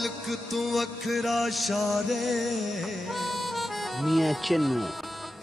ਮਾਲਕ ਤੂੰ ਵੱਖਰਾ ਸ਼ਾਰੇ। ਮੀਆਂ ਚੰਨੂ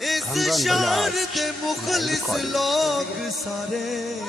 ਇਸ ਸ਼ਾਰ ਦੇ ਮੁਖਲਿਸ ਲੋਗ ਸਾਰੇ।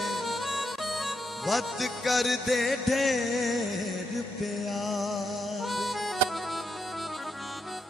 ਵੱਤ ਕਰਦੇ ਢੇਰ ਪਿਆਰ।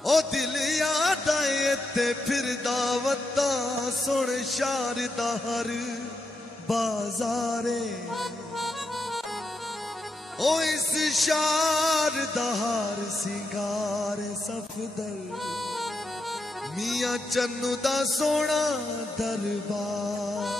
ਉਹ ਦਿਲ ਯਾਦ ਆਏ ਤੇ ਫਿਰਦਾ ਵੱਤਾ ਸੁਣ ਸ਼ਾਰ ਦਾ ਹਰ ਬਾਜ਼ਾਰੇ। ਉਹ ਇਸ ਸ਼ਾਰ ਦਾ ਮੀਆਂ ਚੰਨੂ ਦਾ ਸੋਹਣਾ ਦਰਬਾਰ।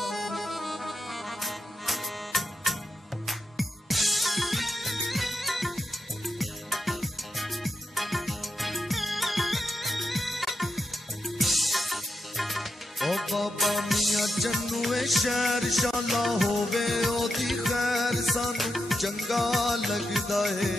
ਬਾਬਾ ਮੀਆਂ ਚੰਨੂ ਏ ਸ਼ਹਿਰ ਸ਼ਾਲਾ ਹੋਵੇ, ਉਹਦੀ ਖੈਰ ਸਾਨੂੰ ਚੰਗਾ ਲੱਗਦਾ ਏ।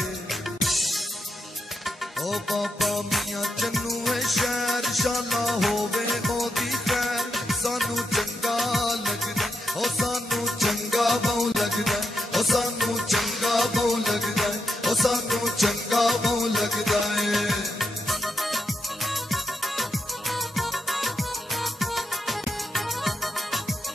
ਓ ਪਾਪਾ ਮੀਆਂ ਚੰਨੂ ਏ ਸ਼ਹਿਰ ਸ਼ਾਲਾ ਹੋਵੇ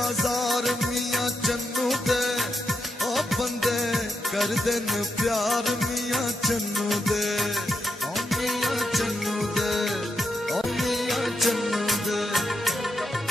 ਬਾਜ਼ਾਰ ਮੀਆਂ ਚੰਨੂ ਦੇ ਆ ਬੰਦੇ ਕਰਦੇ ਨ ਪਿਆਰ ਮੀਆਂ ਚੰਨੂ ਦੇ ਆ ਮੀਆਂ ਚੰਨੂ ਦੇ ਆ ਮੀਆਂ ਚੰਨੂ ਦੇ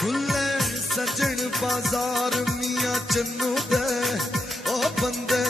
ਖੁੱਲੇ ਸਜਣ ਬਾਜ਼ਾਰ ਮੀਆਂ ਚੰਨੂ ਦੇ ਆ ਬੰਦੇ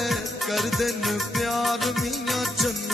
ਕਰਦੇ ਨ ਪਿਆਰ ਮੀਆਂ ਚੰਨੂ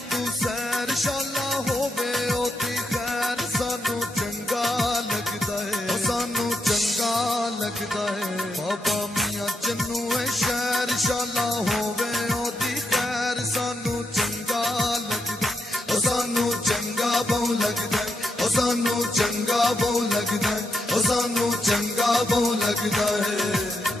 ਚੰਗਾ ਬੋ ਲੱਗਦਾ ਹੈ।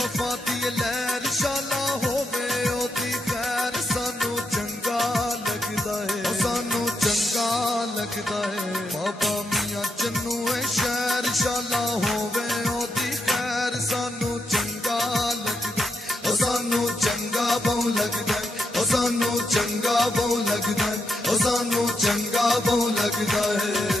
ਸਕਦਾ ਹੈ।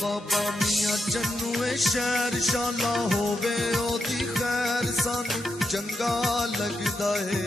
ਬਾਬਾ ਮੀਆਂ, ਚੰਨੂ ਏ ਸ਼ਹਿਰ ਸ਼ਾਲਾ ਹੋਵੇ, ਉਹਦੀ ਖੈਰ ਸਾਨੂੰ ਚੰਗਾ ਲੱਗਦਾ ਏ।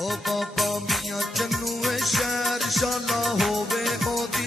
ਓ ਬਾਬਾ ਮੀਆਂ, ਚੰਨੂ ਏ ਸ਼ਹਿਰ ਸ਼ਾਲਾ ਹੋਵੇ, ਉਹਦੀ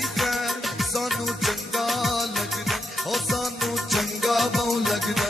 ਲੱਗਦਾ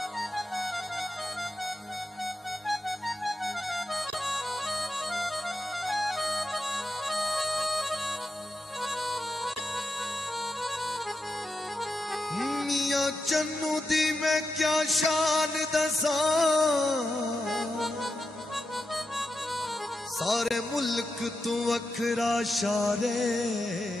ਵੱਖਰਾ ਸ਼ਾਰੇ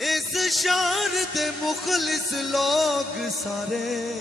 ਇਸ ਸ਼ਾਰ ਦੇ ਮੁਖਲਿਸ ਲੋਗ ਸਾਰੇ।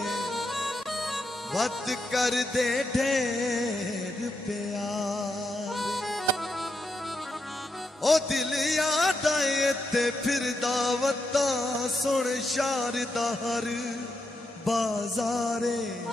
ਵਤ ਕਰਦੇ ਢੇਰ ਪਿਆਰ। ਉਹ ਦਿਲ ਯਾਦ ਆਏ ਤੇ ਫਿਰਦਾ ਵਤਾ ਸੁਣ ਸ਼ਾਰ ਦਾ ਹਰ ਬਾਜ਼ਾਰੇ।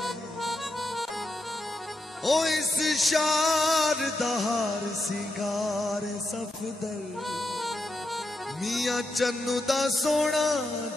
ਉਹ ਇਸ ਸ਼ਾਰ ਦਾ ਹਰ ਸਿੰਗਾਰ ਸਫਦਲ ਮੀਆਂ ਚੰਨੂ ਦਾ ਸੋਹਣਾ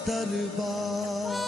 ਦਰਬਾਰ।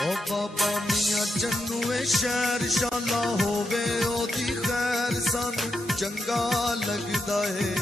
ਓ ਬਾਬਾ ਮੀਆਂ ਚੰਨੂ, ਏ ਸ਼ਹਿਰ ਸ਼ਾਲਾ ਹੋਵੇ, ਉਹਦੀ ਖੈਰ ਸਾਨੂੰ ਚੰਗਾ ਲੱਗਦਾ ਏ।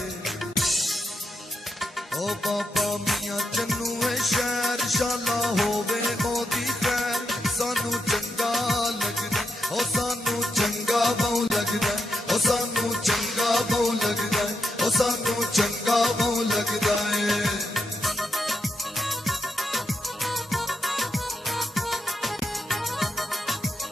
ਓ ਬਾਬਾ ਮੀਆਂ ਚੰਨੂ ਏ ਸ਼ਹਿਰ ਸ਼ਾਲਾ ਹੋ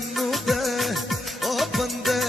ਮੀਆਂ ਚੰਨੂ ਦੇ ਉਹ ਬੰਦੇ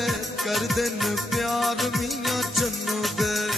ਕਰਦੇ ਨੇ ਪਿਆਰ ਮੀਆਂ ਚੰਨੂ ਦੇ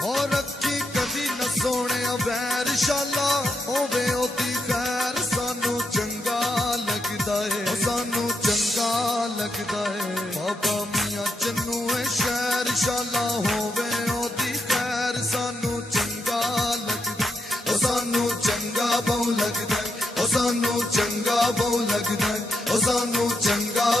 ਓ ਰੱਖੀ ਕਦੀ ਨਾ ਸੋਹਣਿਆ ਵੈਰ ਸ਼ਾਲਾ, ਹੋਵੇ ਉਹਦੀ ਖੈਰ, ਸਾਨੂੰ ਚੰਗਾ ਲੱਗਦਾ ਏ। ਸਾਨੂੰ ਚੰਗਾ ਲੱਗਦਾ ਏ। ਬਾਬਾ ਮੀਆਂ ਚੰਨੂ ਏ ਸ਼ਹਿਰ ਸ਼ਾਲਾ, ਹੋਵੇ ਉਹਦੀ ਖੈਰ, ਸਾਨੂੰ ਚੰਗਾ ਲੱਗਦਾ ਸਾਨੂੰ ਚੰਗਾ ਬਹੁ ਲੱਗਦਾ ਓ ਸਾਨੂੰ ਚੰਗਾ ਬਹੁ ਲੱਗਦਾ ਸਾਨੂੰ ਚੰਗਾ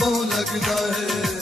ਬਹੁ ਲੱਗਦਾ ਹੈ।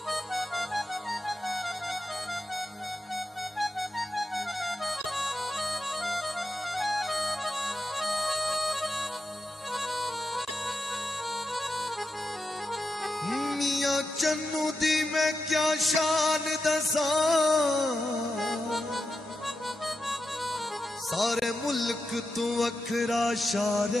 ਸਾਰੇ ਮੁਲਕ ਤੂੰ ਵੱਖਰਾ ਸ਼ਾਰੇ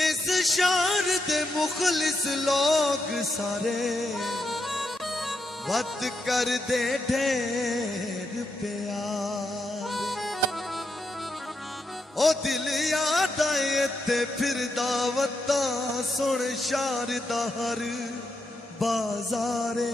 ਇਸ ਸ਼ਾਰ ਦੇ ਮੁਖਲਿਸ ਲੋਕ ਸਾਰੇ ਵਤ ਕਰਦੇ ਢੇਰ ਪਿਆਰ ਉਹ ਦਿਲ ਯਾਦ ਆਏ ਤੇ ਫਿਰਦਾ ਵਤਾ ਸੁਣ ਸ਼ਾਰ ਦਾ ਹਰ ਬਾਜ਼ਾਰੇ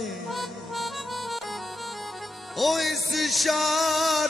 ਉਹ ਇਸ ਸ਼ਾਰ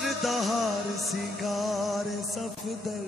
ਸਿੰਗਾਰ ਸਫਦਲ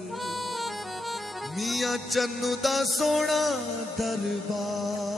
ਮੀਆਂ ਚੰਨੂ ਦਾ ਸੋਹਣਾ ਦਰਬਾਰ।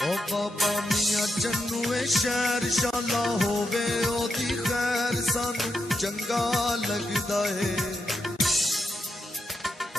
Oh, ਬਾਬਾ ਜੰਨੂ ਏ ਸ਼ਹਿਰ, ਸ਼ਾਲਾ ਹੋਵੇ ਉਹਦੀ ਖੈਰ, ਸਾਨੂੰ ਚੰਗਾ ਲੱਗਦਾ ਏ।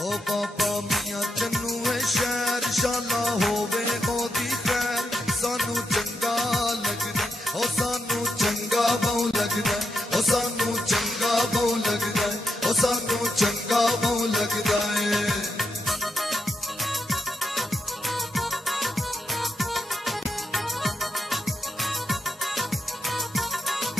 ਓ ਬਾਬਾ ਮੀਆਂ, ਜੰਨੂ ਏ ਸ਼ਹਿਰ, ਸ਼ਾਲਾ ਹੋਵੇ ਉਹਦੀ ਖੈਰ, ਸਾਨੂੰ ਚੰਗਾ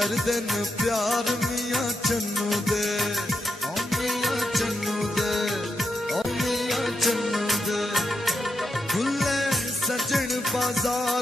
ਕਰ ਦੇਨ ਪਿਆਰ ਮੀਆਂ ਚੰਨੂ ਦੇ ਓ ਮੀਆਂ ਚੰਨੂ ਦੇ ਓ ਮੀਆਂ ਚੰਨੂ ਦੇ ਖੁੱਲੇ ਸਜਣ ਬਾਜ਼ਾਰ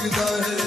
खुदा है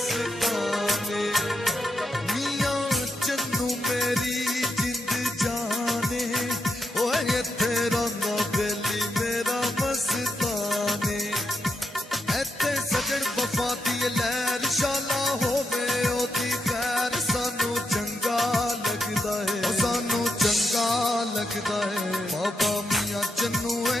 ਬਾਬਾ ਮੀਆਂ ਚੰਨੂ ਏ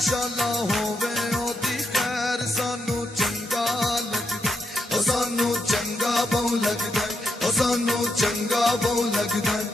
ਸ਼ਾਲਾ ਹੋਵੇ, ਉਹਦੀ ਖੈਰ ਸਾਨੂੰ ਚੰਗਾ ਲੱਗਦਾ। ਉਹ ਸਾਨੂੰ ਚੰਗਾ ਬਹੁ ਲੱਗਦਾ ਉਹ ਸਾਨੂੰ ਚੰਗਾ ਬਹੁ ਲੱਗਦਾ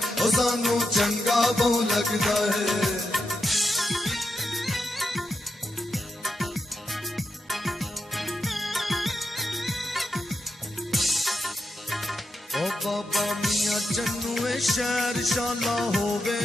ਉਹ ਬਾਬਾ ਮੀਆਂ ਚੰਨੂ ਏ ਸ਼ਾਲਾ ਹੋਵੇ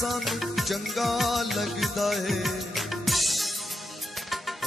ਸਾਨੂੰ ਚੰਗਾ ਲੱਗਦਾ ਏ।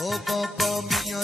ਓ ਬਾਬਾ ਮੀਆਂ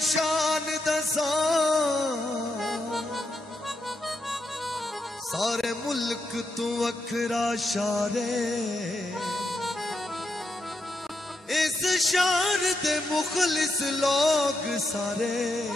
ਸ਼ਾਨ ਦੱਸਾਂ। ਸਾਰੇ ਮੁਲਕ ਤੂੰ ਵੱਖਰਾ ਸ਼ਾਰੇ। ਇਸ ਸ਼ਾਨ ਦੇ ਮੁਖਲਿਸ ਲੋਗ ਸਾਰੇ।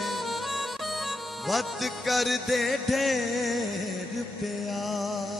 ਵੱਤ ਕਰਦੇ ਢੇਰ ਪਿਆਰ।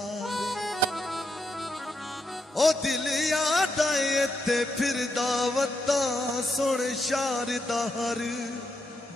ਉਹ ਦਿਲ ਯਾਦ ਆਏ ਤੇ ਫਿਰਦਾ ਵੱਤਾ, ਸੁਣ ਸ਼ਾਰ ਦਾ ਹਰ।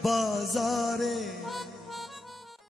बाजारे